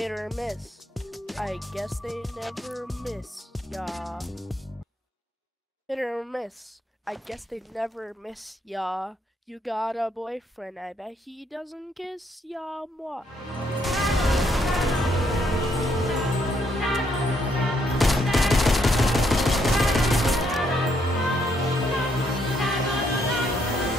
Hit or miss. I guess they never miss, yeah. Hit or miss. I guess they never miss, yeah. You got a boyfriend, I bet he doesn't kiss, yeah, moi.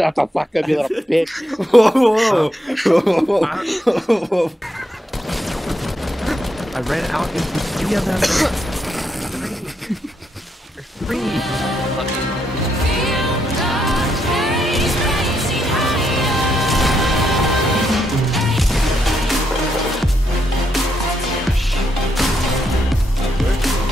Shut the fuck up, you little bitch. Whoa, whoa, whoa, whoa, whoa. I ran out into three of them. three.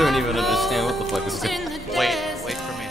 Don't even understand what the fuck is going on. Wait, wait for me.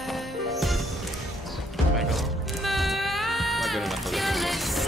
Am I going? Not good enough for this.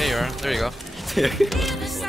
Yeah, you are. There you go. There and just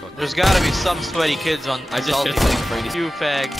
fuck- There's gotta be some sweaty kids on I just salty. hit some crazy- You fag.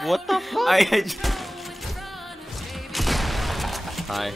what the fuck? I I just... Hi.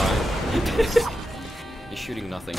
Hi. He's shooting nothing.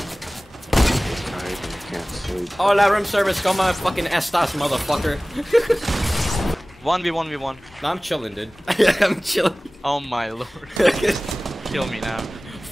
Oh, that room service, come on, fucking estas, motherfucker. 1v1v1. No, I'm chilling, dude. I'm chilling. Oh my lord. Kill me now.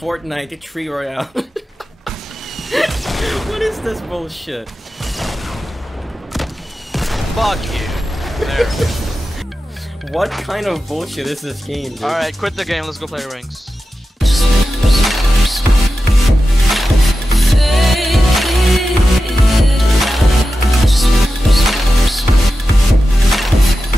Fortnite, Tree Royale. what is this bullshit? Fuck you. There. what kind of bullshit is this game, dude? Alright, quit the game, let's go play rings.